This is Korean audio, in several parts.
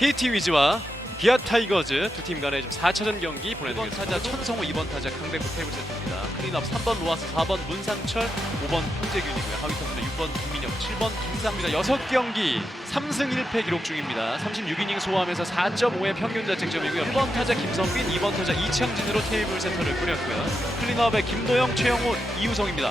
KT 위즈와 기아 타이거즈 두 팀 간의 4차전 경기 보내드리겠습니다. 1번 타자 천성호, 2번 타자 강백호 테이블 세트입니다. 클린업 3번 로하스, 4번 문상철, 5번 현재균이고요. 하위 선수는 6번 김민혁, 7번 김상입니다. 6경기 3승 1패 기록 중입니다. 36이닝 소화하면서 4.5의 평균 자책점이고요. 1번 타자 김성빈, 2번 타자 이창진으로 테이블 세터를 꾸렸고요. 클린업의 김도영, 최영호, 이우성입니다.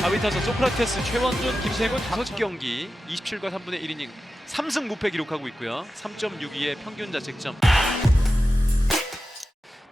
하위 타자 소크라테스, 최원준, 김세군 5경기 27과 3분의 1이닝 3승 무패 기록하고 있고요. 3.62의 평균 자책점.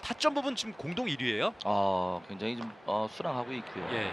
타점 부분 지금 공동 1위예요. 어, 굉장히 좀 어, 수랑하고 있고요. 예.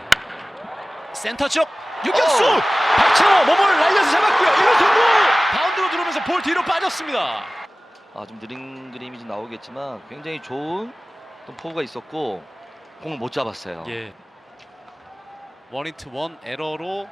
센터 쪽 유격수 박찬호 몸을 날려서 잡았고요. 1루 동구 바운드로 들어오면서 볼 뒤로 빠졌습니다. 아, 좀 느린 그림이 좀 나오겠지만 굉장히 좋은 또 포구가 있었고 공을 못 잡았어요. 예. 원히트 원 에러로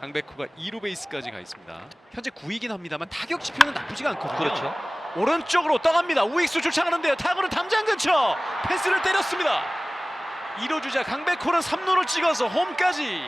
강백호가 2루 베이스까지 가 있습니다. 현재 9위긴 합니다만 타격 지표는 나쁘지가 않거든요. 그렇죠. 오른쪽으로 떠갑니다. 우익수 쫓아가는데요. 타구는 담장 근처 펜스를 때렸습니다. 2루 주자 강백호는 3루를 찍어서 홈까지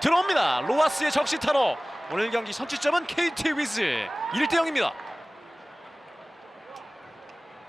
들어옵니다. 로하스의 적시타로 오늘 경기 선취점은 KT 위즈 1대 0입니다.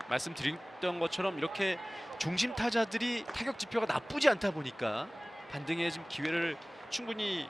말씀드렸던 것처럼 이렇게 중심 타자들이 타격 지표가 나쁘지 않다 보니까 반등의 좀 기회를 충분히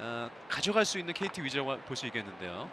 어, 가져갈 수 있는 KT 위즈라고 볼 수 있겠는데요.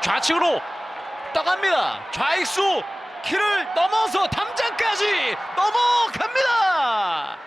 좌측으로 떠갑니다. 좌익수 키를 넘어서 담장까지 넘어갑니다.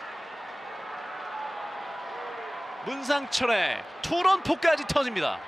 문상철의 투런 포까지 터집니다.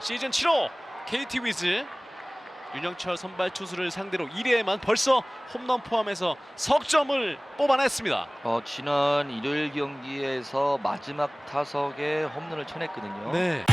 시즌 7호 KT 위즈 윤영철 선발 투수를 상대로 1회에만 벌써 홈런 포함해서 석점을 뽑아냈습니다. 어, 지난 일요일 경기에서 마지막 타석에 홈런을 쳐냈거든요. 네.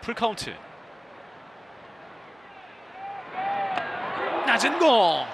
풀 카운트. 낮은 공.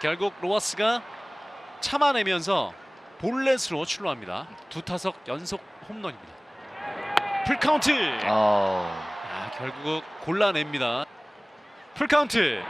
결국 로하스가 참아내면서 볼넷으로 출루합니다. 두 타석 연속 홈런입니다. 풀 카운트. 어, 아, 결국 골라냅니다. 풀 카운트.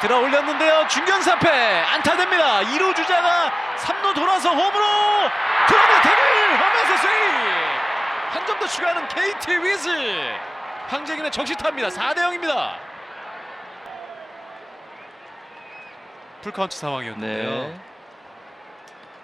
들어 올렸는데요. 중견사패 안타됩니다. 2루 주자가 3루 돌아서 홈으로 들어오면 대글 홈에서 세이브. 한점 더 추가하는 KT 위즈. 황재균의 적시타입니다. 4대 0입니다. 풀 카운트 상황이었는데요. 네.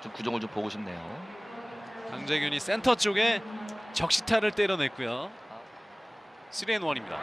좀 구종을 좀 보고 싶네요. 강재균이 센터 쪽에 적시타를 때려냈고요. 3앤1입니다.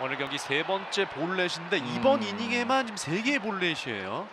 오늘 경기 세 번째 볼넷인데 이번 음. 이닝에만 지금 세 개의 볼넷이에요.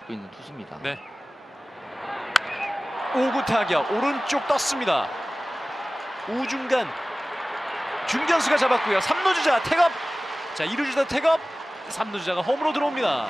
갖고 있는 투수입니다. 네. 5구 타격 오른쪽 떴습니다. 우중간 중견수가 잡았고요. 3루 주자 태업. 자 2루 주자 태업. 3루 주자가 홈으로 들어옵니다.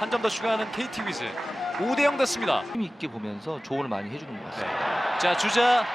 한 점 더 추가하는 KT 위즈. 5대 0 됐습니다. 힘 있게 보면서 조언을 많이 해주는 것 같아요. 네. 자 주자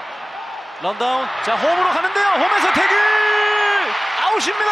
런다운. 자 홈으로 가는데요. 홈에서 태글 아웃입니다!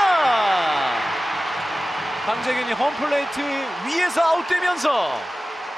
황재균이 홈플레이트 위에서 아웃되면서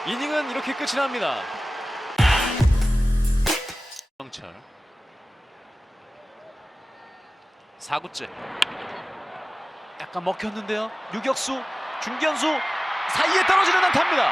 이닝은 이렇게 끝이 납니다. 정철. 4구째. 약간 먹혔는데요. 유격수 중견수 사이에 떨어지는 안타입니다.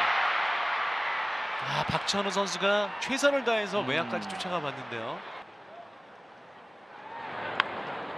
아 박찬호 선수가 최선을 다해서 음. 외야까지 쫓아가 봤는데요.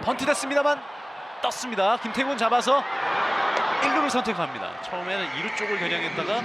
번트 됐습니다만 떴습니다. 김태군 잡아서 1루를 선택합니다. 처음에는 2루 쪽을 겨냥했다가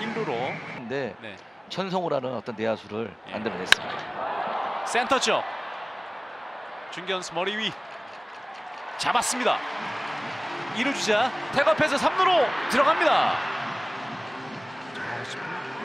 1루로 근데 네. 천성우라는 어떤 내야수를 예. 만들어냈습니다. 센터 쪽 중견수 머리 위 잡았습니다. 2루 주자 태업해서 3루로 들어갑니다.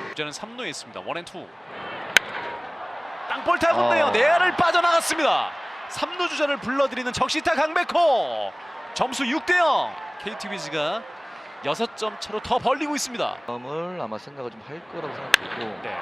주자는 3루에 있습니다. 원앤투 땅볼 타고인데요. 어. 내야를 빠져나갔습니다. 3루 주자를 불러들이는 적시타 강백호 점수 6대0 KT 위즈가 6점 차로 더 벌리고 있습니다. 점을 아마 생각을 좀 할 거라고 생각되고 네.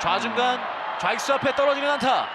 좌중간 좌익수 앞에 떨어지는 안타.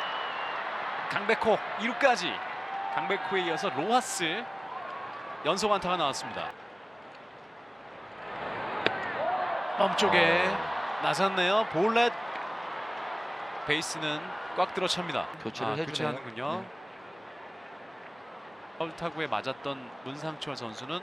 강백호 2루까지. 강백호에 이어서 로하스 연속 안타가 나왔습니다. 멈쪽에 나섰네요. 볼넷 베이스는 꽉 들어찹니다. 교체를 아, 해주네요. 교체하는군요. 네. 파울 타구에 맞았던 문상철 선수는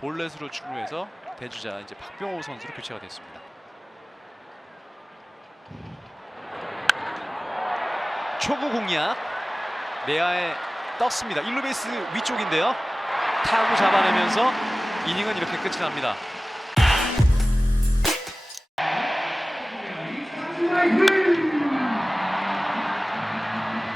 볼넷으로 출루해서 대주자 이제 박병호 선수로 교체가 됐습니다. 초구 공략 내야에 떴습니다. 1루 베이스 위쪽인데요. 타구 잡아내면서 이닝은 이렇게 끝이 납니다.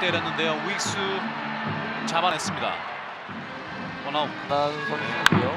때렸는데요. 우익수 잡아냈습니다. 원아웃. 난 선수고요.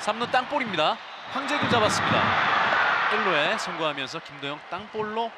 3루 땅볼입니다. 황재균 잡았습니다. 1루에 성공하면서 김도영 땅볼로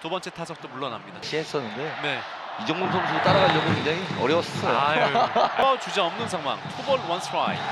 두 번째 타석도 물러납니다. 시했었는데 네. 이정문 선수 따라가려고 굉장히 어려웠어요. 아유. 어, 주자 없는 상황. 투볼 원 스트라이크.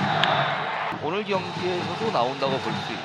오늘 경기에서도 나온다고 볼 수 있고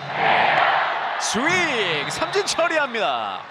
스윙! 삼진 처리합니다.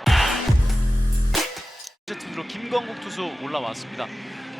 투수로 김광국 투수 올라왔습니다.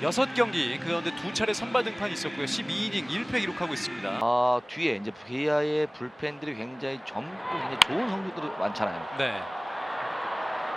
여섯 경기 그 가운데 두 차례 선발 등판이 있었고요. 12이닝 1패 기록하고 있습니다. 아 뒤에 이제 VI의 불펜들이 굉장히 젊고 굉장히 좋은 선수들이 많잖아요. 네.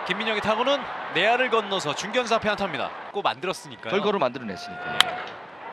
김민영의 타구는 내야를 건너서 앞에 안타입니다. 꼭 만들었으니까요. 결과를 만들어냈으니까.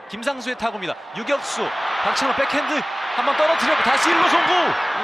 김상수의 타구입니다. 유격수 박찬호 백핸드 한번 떨어뜨렸고 다시 1루 송구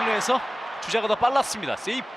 1루에서 주자가 더 빨랐습니다. 세이프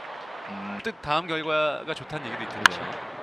음, 뜻 다음 결과가 좋다는 얘기도 있더라고요.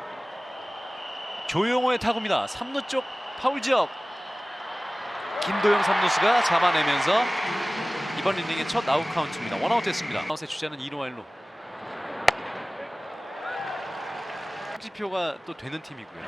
조용호의 타구입니다. 3루 쪽 파울 지역 김도영 3루수가 잡아내면서 이번 이닝의 첫 아웃 카운트입니다. 원아웃 됐습니다. 아웃의 주자는 2루와 1루. 지표가 또 되는 팀이고요.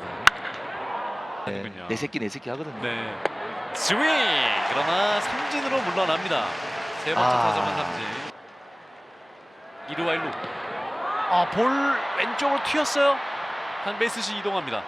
네, 아니군요. 내 새끼 내 새끼 하거든요. 네. 스윙! 그러나 삼진으로 물러납니다. 세 번째 아. 타점은 삼진. 2루와 1루. 아, 볼 왼쪽으로 튀었어요. 한 베이스씩 이동합니다.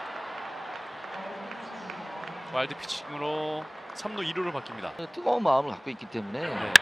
와일드 피칭으로 3루 2루를 바뀝니다. 뜨거운 마음을 갖고 있기 때문에 네.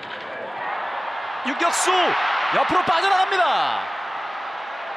유격수 옆으로 빠져나갑니다.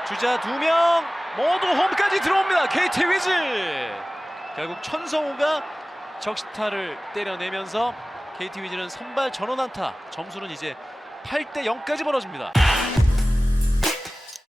주자 두 명 모두 홈까지 들어옵니다. KT 위즈 결국 천성우가 적시타를 때려내면서 KT 위즈는 선발 전원 안타 점수는 이제 8대 0까지 벌어집니다.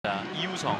자 이우성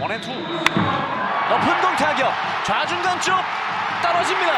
원앤투 높은 공 타격 좌중간 쪽 떨어집니다.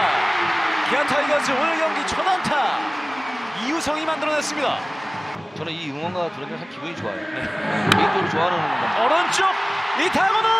기아 타이거즈 오늘 경기 첫 안타 이우성이 만들어냈습니다. 저는 이 응원가 들으면 참 기분이 좋아요. 네. 개인적으로 좋아하는 응원가. 오른쪽 이 타구는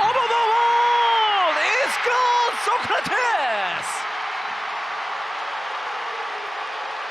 오버 더원 It's gone 소크라테스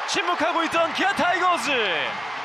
침묵하고 있던 기아 타이거즈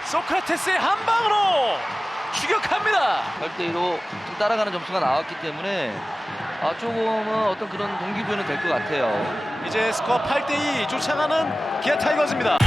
소크라테스의 한 방으로 추격합니다. 8대2로 따라가는 점수가 나왔기 때문에 아 조금은 어떤 그런 동기부여는 될 것 같아요. 이제 스코어 8대2 쫓아가는 기아 타이거즈입니다.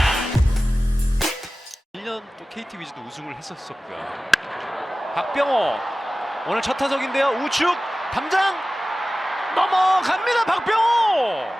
1년 또 KT 위즈도 우승을 했었었고요. 박병호 오늘 첫 타석인데요. 우측 담장! 넘어갑니다 박병호!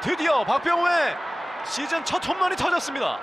드디어 박병호의 시즌 첫 홈런이 터졌습니다.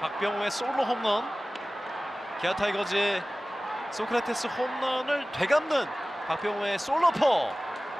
박병호의 솔로 홈런 기아 타이거즈의 소크라테스 홈런을 되감는 박병호의 솔로포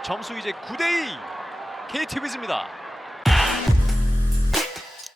점수 이제 9대2 KT 위즈입니다.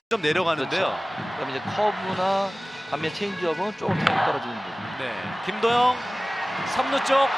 좀 내려가는데요. 그다음에 이제 커브나 반면 체인지업은 조금 타임 떨어지는 부분. 네, 김도영 3루 쪽.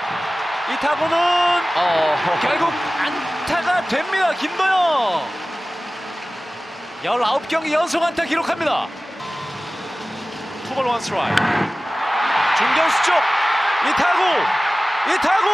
이 타구는 어, 결국 안타가 됩니다. 김도영. 19경기 연속 안타 기록합니다. 투볼 원 스트라이크 중견수 쪽 이 타구 이 타구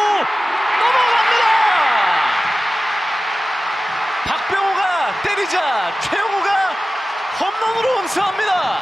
넘어갑니다. 박병호가 때리자 최용우가 홈런으로 응수합니다.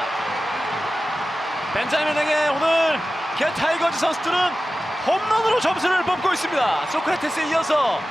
벤자민에게 오늘 기아 타이거즈 선수들은 홈런으로 점수를 뽑고 있습니다. 소크라테스에 이어서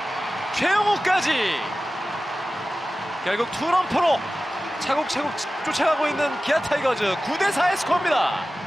최영우까지 결국 투런 포로 차곡차곡 쫓아가고 있는 기아 타이거즈 9대 4의 스코어입니다.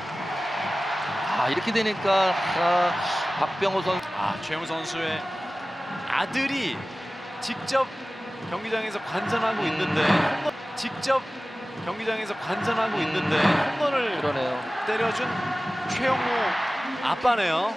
아 이렇게 되니까 아, 박병호 선수 아 최영우 선수의 아들이 직접 경기장에서 관전하고 있는데 홈런- 직접 경기장에서 관전하고 있는데 홈런을 그러네요. 때려준 최영우 아빠네요.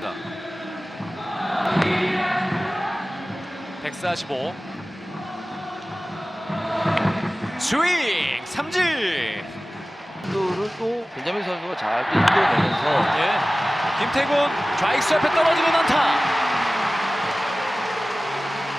자. 145 스윙 삼진 그를 또 벤자민 선수가 잘또 이끌어내면서 예 김태군 좌익수 앞에 떨어지는 안타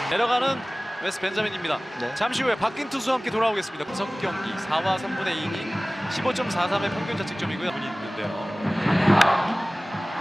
내려가는 웨스 벤자민입니다. 네. 잠시 후에 바뀐 투수와 함께 돌아오겠습니다. 구석 경기 4와 3분의 2이닝 15.43의 평균 자책점이고요. 분이 있는데요.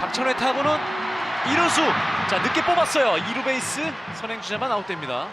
박찬호의 타구는 2루수. 자 늦게 뽑았어요. 2루 베이스 선행 주자만 아웃됩니다.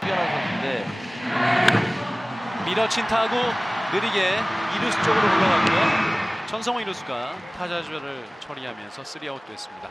뛰어난 선수인데 밀어친 타구 느리게 2루수 쪽으로 올라가고요. 전성호 2루수가 타자 주자를 처리하면서 3아웃 됐습니다.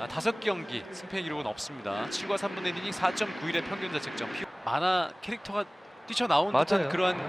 아, 다섯 경기 승패 기록은 없습니다. 7과 3분의 1이닝 4.91의 평균 자책점. 만화 캐릭터가 뛰쳐나온 듯한 맞아요. 그러한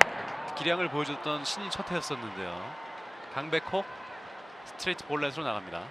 기량을 보여줬던 신인 첫 해였었는데요. 강백호 스트레이트 볼넷으로 나갑니다.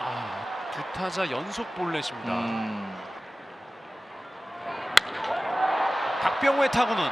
아, 두 타자 연속 볼넷입니다. 음, 박병호의 타구는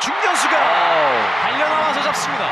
중견수가 아우, 달려나와서 잡습니다.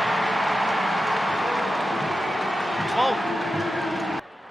투아웃.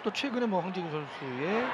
또 최근에 뭐 황재균 선수의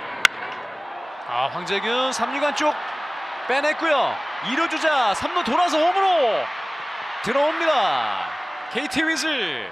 아 황재균 3루간 쪽 빼냈고요. 2루 주자 3루 돌아서 홈으로 들어옵니다. KT 위즐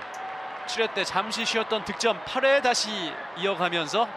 7회 때 잠시 쉬었던 득점 8회 다시 이어가면서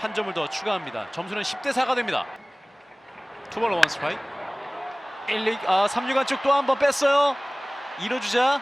한 점을 더 추가합니다. 점수는 10대 4가 됩니다. 투볼 원 스트라이크 1, 2, 아 3루간 쪽 또 한 번 뺐어요. 2루 주자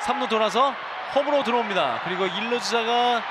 3루 돌아서 홈으로 들어옵니다. 그리고 1루 주자가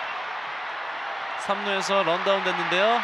3루에서 런다운 됐는데요.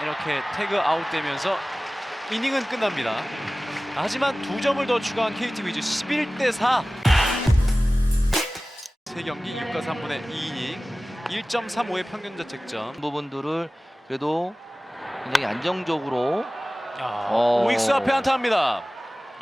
이렇게 태그 아웃되면서 이닝은 끝납니다. 하지만 두 점을 더 추가한 KT 위즈 11대 4. 세 경기 6과 3분의 2이닝 1.35의 평균 자책점. 부분들을 그래도 굉장히 안정적으로 야, 어. 오익수 앞에 안타합니다.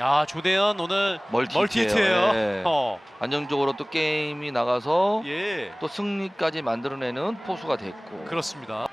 야 조대현 오늘 멀티 멀티히트예요. 예. 어, 안정적으로 또 게임이 나가서 예, 또 승리까지 만들어내는 포수가 됐고 그렇습니다.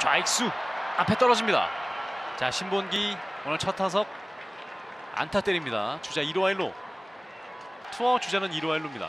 좌익수 앞에 떨어집니다. 자 신본기 오늘 첫 타석 안타 때립니다. 주자 1루 1루. 투어 주자는 1루 1루입니다.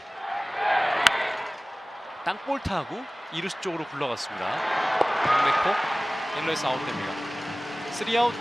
땅볼 타고 2루 쪽으로 굴러갔습니다. 강백호 1루에서 아웃됩니다. 3아웃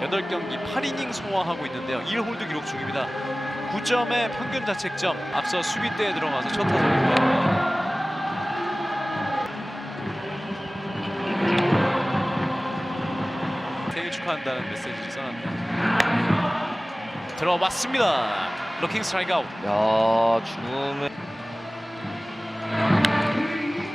8경기 8이닝 소화하고 있는데요. 1홀드 기록 중입니다. 9점의 평균 자책점 앞서 수비대에 들어가서 첫 타석입니다. 생일 축하한다는 메시지를 써놨네요. 들어봤습니다. 로킹 스트라이크 아웃. 야 지금의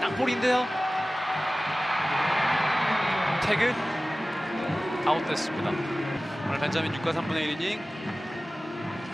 땅볼인데요. 태그 아웃됐습니다. 오늘 벤자민 6과 3분의 1 이닝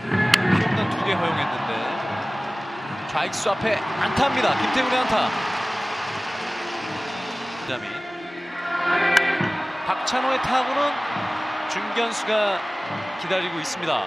피홈런 2개 허용했는데 좌익수 앞에 안타입니다. 김태훈의 안타. 벤자민 박찬호의 타구는 중견수가 기다리고 있습니다.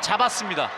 잡았습니다.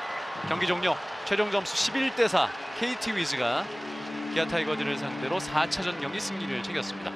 경기 종료. 최종 점수 11대 4. KT 위즈가 기아 타이거즈를 상대로 4차전 경기 승리를 챙겼습니다.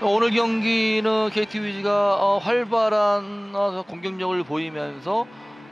오늘 경기는 KT 위즈가 어, 활발한 어, 공격력을 보이면서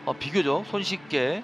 어, 비교적 손쉽게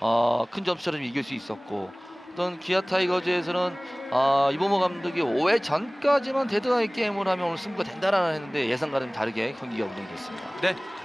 어, 큰 점수를 이길 수 있었고 어떤 기아 타이거즈에서는 어, 이범호 감독이 5회 전까지만 데드라이 게임을 하면 오늘 승부가 된다라는 했는데 예상과 는 다르게 경기가 운영됐습니다.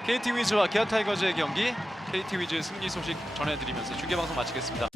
KT 위즈와 기아 타이거즈의 경기 KT 위즈 승리 소식 전해드리면서 중계 방송 마치겠습니다.